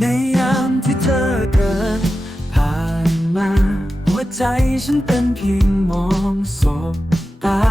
ในยามที่เธอเกิดผ่านมา หัวใจฉันเป็นเพียงมองสบตา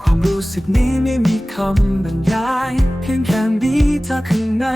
ความรู้สึกนี้ไม่มีคำบรรยาย เพียงแค่มีเธอข้างใน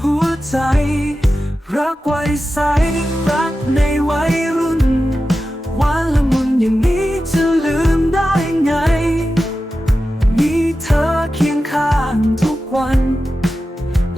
หัวใจ รักไว้ใสรักในวน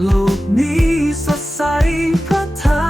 โลกนี้สดใสเพราะเธอ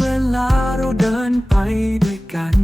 เวลาเราเดินไปด้วยกัน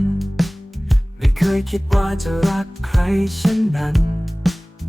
ไม่เคยคิดว่าจะรักใครเช่นนั้น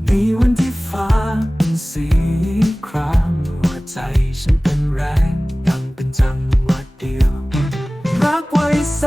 มีวันที่ฟ้าเป็นสีครามหัวใจฉันเป็นแรงดังเป็นจังหวะเดียว รักไว้ใส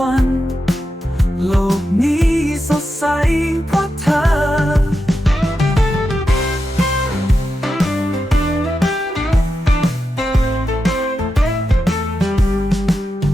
วัน โลกนี้สดใสเพราะเธอ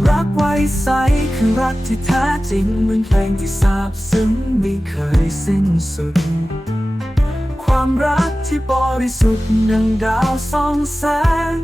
รักไว้ใสคือรักที่แท้จริงเหมือนเพลงที่ซาบซึ้งไม่เคยสิ้นสุด ความรักที่บริสุทธิ์ดังดาวส่องแสง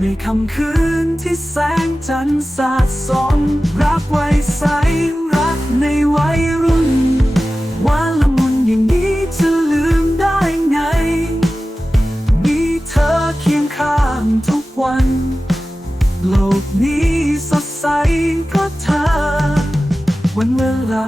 ในค่ำคืนที่แสงจันทร์สาดส่อง ไว้ใสรักในวัยรุ่นหวานละมุนอย่างนี้จะลืมได้ไง มีเธอเคียงข้างทุกวัน โลกนี้สดใสเพราะเธอ วันเวลา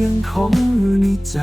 ยังคงอยู่ในใจ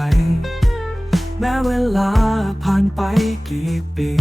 แม้เวลาผ่านไปกี่ปี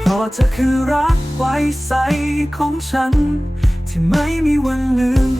เพราะเธอคือรักไว้ใสของฉัน ที่ไม่มีวันลืม